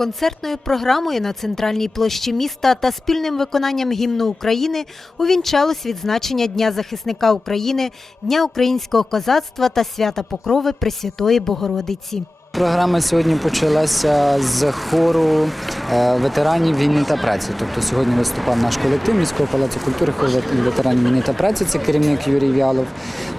Концертною програмою на центральній площі міста та спільним виконанням гімну України увінчалось відзначення Дня захисника України, Дня українського козацтва та свята Покрови Пресвятої Богородиці. Програма сьогодні почалася з хору е, ветеранів війни та праці. Тобто сьогодні виступав наш колектив міського палацу культури хор ветеранів війни та праці. Це керівник Юрій Вялов.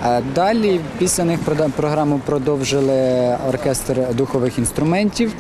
Е, Далі після них програму продовжили оркестр духових інструментів.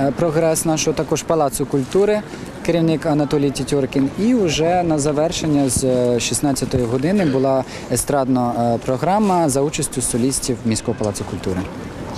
е, Прогрес нашого також палацу культури. Керівник Анатолій Тітьоркін. І вже на завершення з 16-ї години була естрадна е, програма за участю солістів міського палацу культури.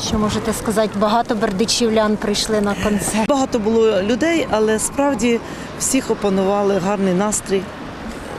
Що можете сказати, багато бердичівлян прийшли на концерт. Багато було людей, але справді всіх опанували гарний настрій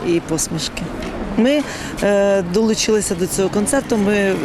і посмішки. Ми е, долучилися до цього концерту. Ми е,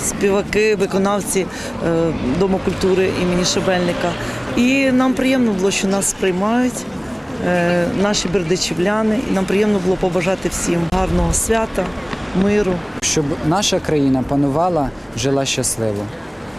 співаки, виконавці е, Дому культури імені Шебельника. І нам приємно було, що нас сприймають. Наші бердичівляни, і нам приємно було побажати всім гарного свята, миру. щоб наша країна панувала, жила щасливо.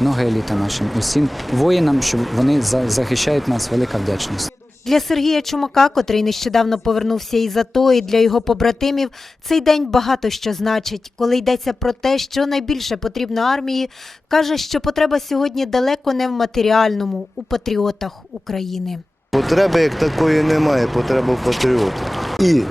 Многе літа нашим усім воїнам, щоб вони захищають нас. Велика вдячність. Для Сергія Чумака, котрий нещодавно повернувся із АТО, і для його побратимів цей день багато що значить. Коли йдеться про те, що найбільше потрібно армії, каже, що потреба сьогодні далеко не в матеріальному, у патріотах України. Потреби як такої немає, потреба в патріотах. І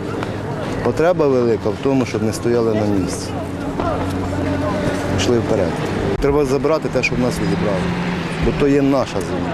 потреба велика в тому, щоб не стояли на місці. Йшли вперед. Треба забрати те, що в нас відібрали. Бо то є наша земля,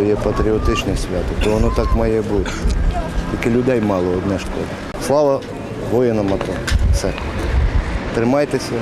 то є патріотичне свято, то воно так має бути. Тільки людей мало одне шкода. Слава воїнам АТО. Все. Тримайтеся,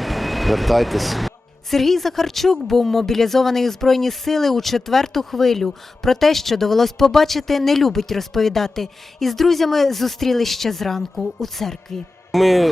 вертайтеся. Сергій Захарчук був мобілізований у Збройні сили у четверту хвилю. Про те, що довелось побачити, не любить розповідати. Із друзями зустрілись ще зранку у церкві. Ми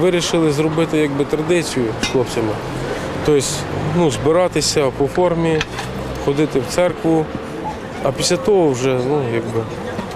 вирішили зробити якби традицію з хлопцями. Тобто ну, збиратися по формі, ходити в церкву, а після того вже, ну, якби.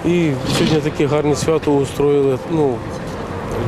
І сьогодні таке гарне свято устроїли. Ну,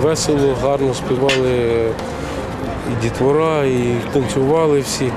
весело, гарно співали і дітвора, і танцювали всі.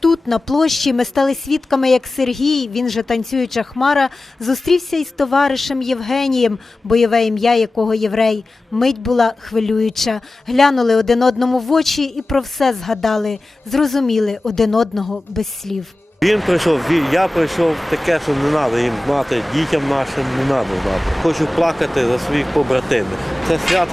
Тут, на площі, ми стали свідками, як Сергій, він же танцююча хмара, зустрівся із товаришем Євгенієм, бойове ім'я якого єврей. Мить була хвилююча. Глянули один одному в очі і про все згадали. Зрозуміли один одного без слів. Він прийшов, я прийшов таке, що не треба їм знати, дітям нашим не треба знати. Хочу плакати за своїх побратимів. Це свято,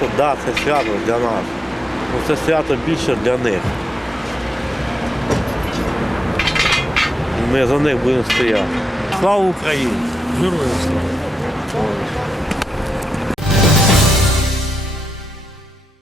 так, да, це свято для нас. Ну, Це свято більше для них. Ми за них будемо стояти. Слава Україні! Героям слава!